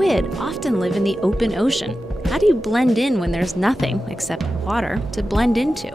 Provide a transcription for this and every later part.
squid often live in the open ocean. How do you blend in when there's nothing except water to blend into?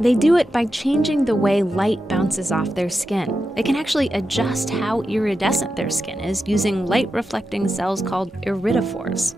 They do it by changing the way light bounces off their skin. They can actually adjust how iridescent their skin is using light reflecting cells called iridophores.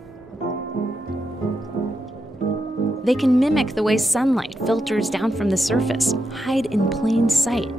They can mimic the way sunlight filters down from the surface, hide in plain sight.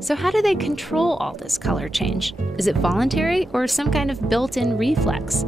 So, how do they control all this color change? Is it voluntary or some kind of built in reflex?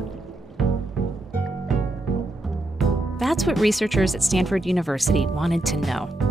That's what researchers at Stanford University wanted to know.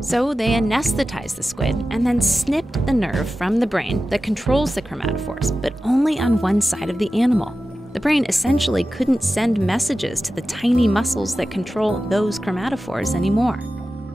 So they anesthetized the squid and then snipped the nerve from the brain that controls the chromatophores, but only on one side of the animal. The brain essentially couldn't send messages to the tiny muscles that control those chromatophores anymore,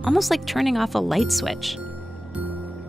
almost like turning off a light switch.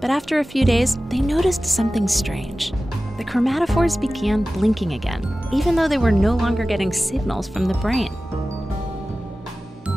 But after a few days, they noticed something strange. The chromatophores began blinking again, even though they were no longer getting signals from the brain.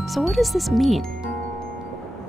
So, what does this mean?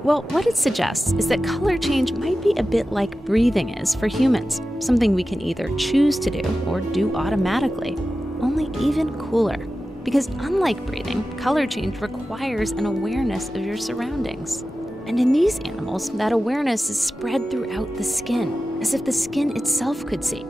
Well, what it suggests is that color change might be a bit like breathing is for humans, something we can either choose to do or do automatically only even cooler. Because unlike breathing, color change requires an awareness of your surroundings. And in these animals, that awareness is spread throughout the skin, as if the skin itself could see.